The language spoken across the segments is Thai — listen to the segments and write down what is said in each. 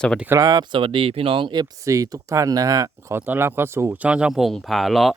สวัสดีครับ สวัสดีพี่น้อง FC ทุกท่านนะฮะ ขอต้อนรับเข้าสู่ช่องช่างพงผ่าเลาะ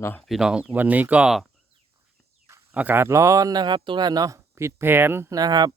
เนาะพี่น้องวันนี้ก็อากาศร้อนนะครับ ทุกท่านเนาะผิดแผนนะครับ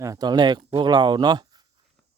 อ่าตอนแรกพวกเราเนาะ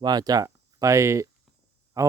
ว่าจะไปเอา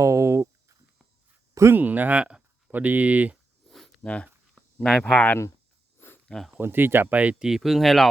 พึ่งนะฮะพอดีนะนายพานอ่าคนที่จะไปตีพึ่งให้เรา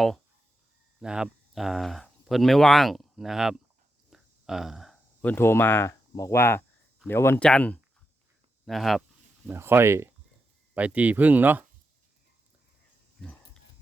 นะครับอ่าเพิ่นไม่ว่างนะครับ อ่า เพื่อนโทรมาบอกว่า เดี๋ยววันจันทร์นะครับค่อยไปตีพึ่งเนาะ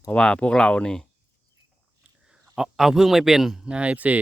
เพราะว่าพวกเรานี่ เอาเอาพึ่งไม่เป็นนะเอฟซี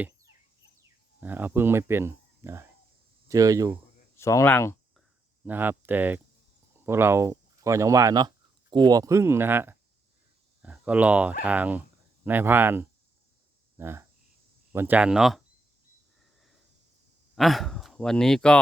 นะเอาพึ่งไม่เป็นนะเจออยู่สองลังนะครับ แต่พวกเราก็ยังว่าเนาะกลัวพึ่งนะฮะอะก็รอทางนายพรานนะวันจันทร์เนาะ อะวันนี้ก็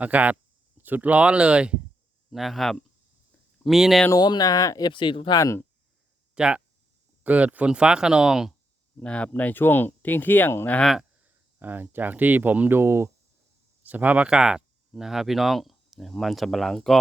อากาศสุดร้อนเลยนะครับ มีแนวโน้มนะฮะ FC ทุกท่าน จะเกิดฝนฟ้าขนองนะครับในช่วงเที่ยงเที่ยงนะฮะจากที่ผมดูสภาพอากาศนะครับพี่น้องมันสำปะหลังก็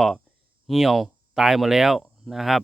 เหี่ยวตายหมดแล้วนะครับ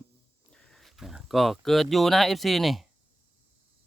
ก็เกิดอยู่นะ FC นี่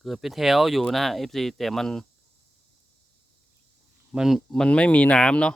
เกิดเป็นแถวอยู่นะ FC แต่มัน มันมันไม่มีน้ำเนาะ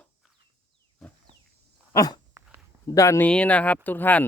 ด้านนี้นะครับทุกท่าน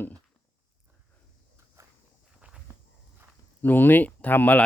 ลุงนี้ทำอะไร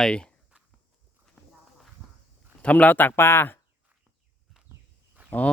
ทำราวตากปลาอ๋อ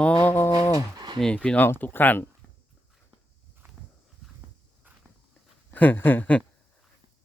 นี่พี่น้องทุกท่าน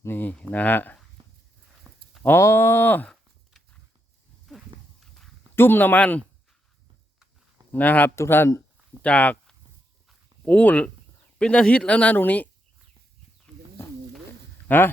นี่นะฮะ อ๋อ จุ่มน้ำมัน นะครับ ทุกท่านจากอู้เป็นอาทิตย์แล้วนะตรงนี้ฮะ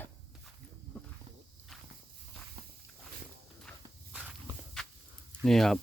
นี่ครับ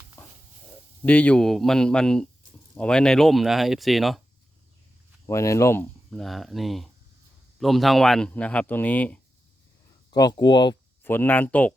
ดีอยู่มันมันเอาไว้ในร่มนะฮะ FC เนาะไว้ในร่มนะฮะนี่ร่มทั้งวันนะครับ ตรงนี้ ก็กลัวฝนนานตก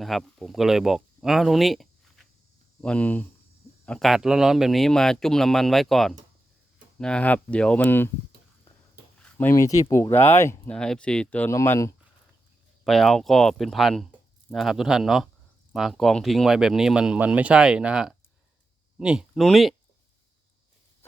นะครับ ผมก็เลยบอกอ้าวตรงนี้ มัน อากาศร้อนๆแบบนี้มาจุ่มน้ำมันไว้ก่อนนะครับ เดี๋ยวมันไม่มีที่ปลูกได้นะฮะ FC เติมน้ำมันไปเอาก็เป็นพันนะครับ ทุกท่านเนาะมากองทิ้งไว้แบบนี้มันมันไม่ใช่นะฮะนี่ตรงนี้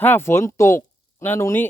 ถ้าฝนตกนะตรงนี้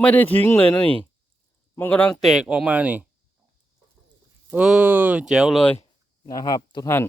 ไม่ได้ทิ้งเลยนะนี่ มันกำลังแตกออกมานี่ เออแจ๋วเลยนะครับ ทุกท่าน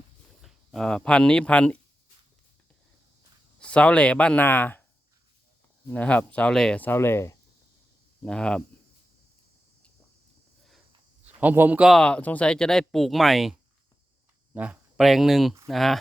อ่าพันนี้พัน สาวแหล่บ้านนานะครับสาวแหล่สาวแหล่นะครับ ของผมก็สงสัยจะได้ปลูกใหม่นะแปลงหนึ่งนะฮะ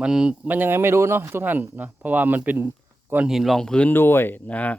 มันมันยังไงไม่รู้เนาะทุกท่านนะเพราะว่ามันเป็นก้อนหินรองพื้นด้วยนะฮะ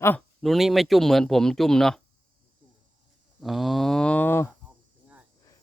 เอ้าดูนี่ไม่จุ่มเหมือนผมจุ่มเนาะอ๋อ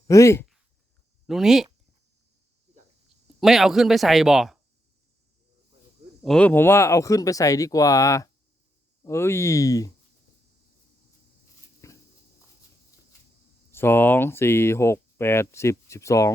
เฮ้ยดูนี้ ไม่เอาขึ้นไปใส่บ่อ เออ ผมว่าเอาขึ้นไปใส่ดีกว่า เอ้ยสองสี่หกแปดสิบสิบสอง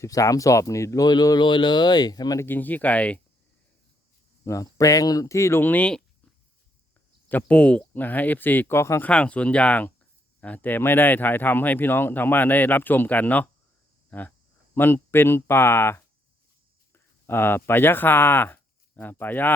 สิบสามสอบนี่โรยโรยโรยเลย ให้มันได้กินขี้ไก่นะแปลงที่ลุงนี้ จะปลูกนะฮะ FC ก็ข้างๆสวนยางนะแต่ไม่ได้ถ่ายทำให้พี่น้องทางบ้านได้รับชมกันเนาะนะมันเป็นป่าอ่าป่ายาคาอ่า ป่าหญ้า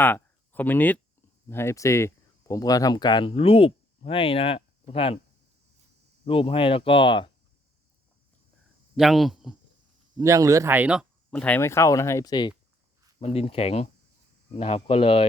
คอมมิวนิสต์นะฮะ FC ผมก็ทำการรูปให้นะฮะทุกท่าน รูปให้แล้วก็ ยังยังเหลือไถเนาะมันไถไม่เข้านะฮะ FC มันดินแข็งนะครับก็เลย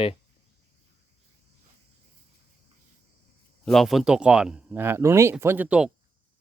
รอฝนตกก่อนนะฮะตรงนี้ฝนจะตก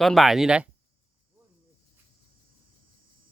ตอนบ่ายนี่ได้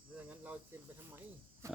เรื่องนั้นเราเซ็นไปทำไม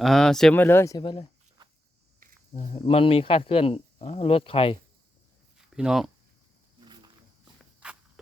อ่าเซฟไว้เลยเซฟไว้เลยอ่า มันมีคาดเคลื่อนรถใคร พี่น้อง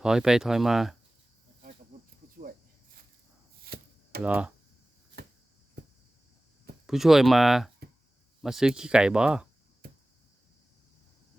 ถอยไปถอยมารถผู้ช่วยเหรอ ผู้ช่วยมา มาซื้อขี้ไก่บอ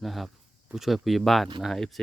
นะครับ ผู้ช่วยผู้ใหญ่บ้านนะฮะ FC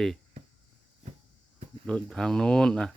รถทางโน้นนะ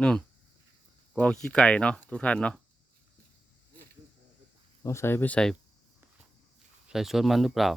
นู่นก็ขี้ไก่เนาะทุกท่านเนาะต้องใส่ไปใส่ ใส่สวนมันหรือเปล่า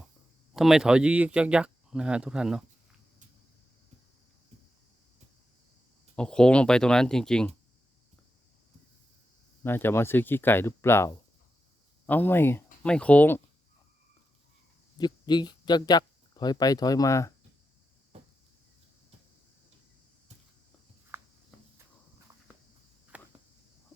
ทำไมถอยยึกยึกยักยักนะฮะทุกท่านเนาะเอาโค้งลงไปตรงนั้นจริง ๆ น่าจะมาซื้อขี้ไก่หรือเปล่า เอาไม่ไม่โค้ง ยึกยึกยักยักถอยไปถอยมา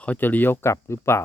เขาจะเลี้ยวกลับหรือเปล่า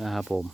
นะครับผม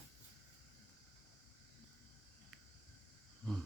อืม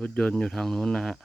รถยนต์อยู่ทางนู้นนะฮะ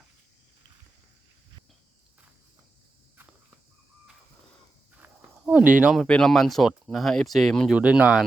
โอ้ดีเนาะมันเป็นน้ำมันสดนะฮะ FC มันอยู่ได้นาน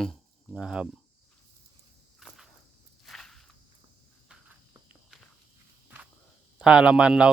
นะครับถ้าละมันเรา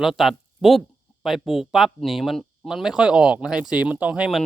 เราตัดปุ๊บไปปลูกปั๊บนี่มันมันไม่ค่อยออกนะฮะ FC มันต้องให้มัน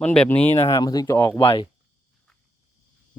มันแบบนี้นะฮะมันถึงจะออกไว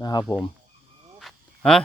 นะครับผมฮะ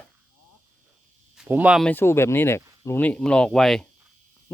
ผมว่าไม่สู้แบบนี้แหละลุงนี่มันออกไว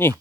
นี่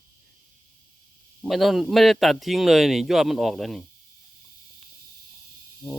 ไม่ต้องไม่ได้ตัดทิ้งเลยนี่ยอดมันออกแล้วนี่โอ้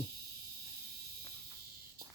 ย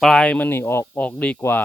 ปลายมันนี่ออกออกดีกว่า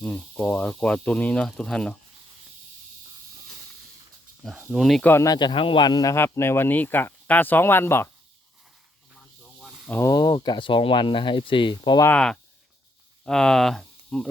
อืมกว่ากว่าตัวนี้เนาะทุกท่านเนาะอะลุงนี้ก็น่าจะทั้งวันนะครับ ในวันนี้กะกะสองวันบอกประมาณสองวันโอ้กะสองวันนะฮะ FC เพราะว่า เออ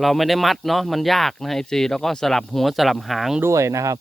เราไม่ได้มัดเนาะมันยากนะ FC แล้วก็สลับหัวสลับหางด้วยนะครับ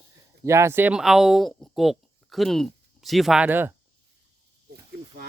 ยาเซมเอากกขึ้นสีฟ้าเด้อกบขึ้นฟ้า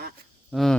อืม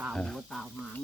ตาหัวตาหาง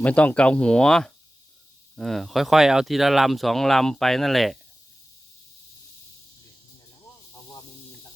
ไม่ต้องเกาหัวเออค่อยๆ เอาทีละลำสองลำไปนั่นแหละเนี่ยแหล้วเพราะว่าไม่มีแบบ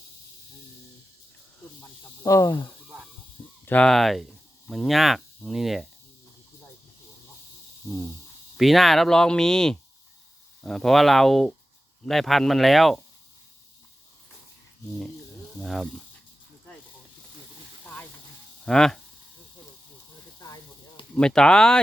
ไม่มีต้นมันสำปะหเอลัองที่บ้านเนาะใช่ มันยาก นี่แหละไม่มีที่ไร่ที่สวนเนาะอืมปีหน้ารับรองมีเพราะว่าเราได้พันธุ์มันแล้วนี่นะครับฮะไม่ตาย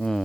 อืม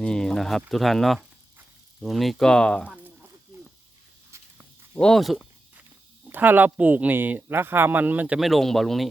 นี่นะครับทุกท่านเนาะตรงนี้ก็ โอ้ถ้าเราปลูกนี่ ราคามันมันจะไม่ลงบ่ลุงนี้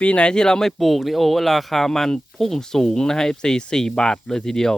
ปีไหนที่เราไม่ปลูกนี่โอ้ราคามันพุ่งสูงนะฮะ FC สี่บาทเลยทีเดียว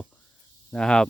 นะครับ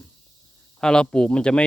ถ้าเราปลูกมันจะไม่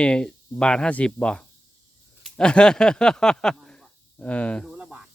บาทห้าสิบบ่มันว่าเออกิโลละบาท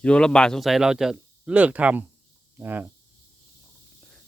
กิโละบาทสงสัยเราจะเลิกทำนะ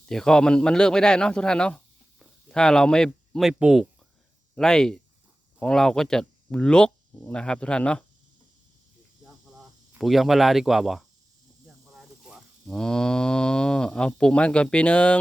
เดี๋ยวก็มันมันเลิกไม่ได้เนาะทุกท่านเนาะถ้าเราไม่ไม่ปลูกไร่ของเราก็จะลกนะครับ ทุกท่านเนาะปลูกยางพาราดีกว่าบ่ ยางพาราดีกว่า อ๋อเอาปลูกมันก่อนปีหนึ่ง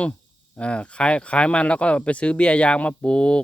อ่าขายขายมันแล้วก็ไปซื้อเบี้ยยางมาปลูก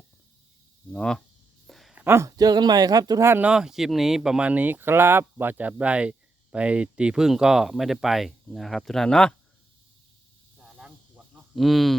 เนาะเอาเจอกันใหม่ครับทุกท่านเนาะคลิปนี้ประมาณนี้ครับว่าจะได้ไปตีพึ่งก็ไม่ได้ไปนะครับ ทุกท่านเนาะสาล้างขวดเนาะอืม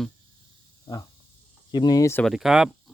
อะคลิปนี้สวัสดีครับ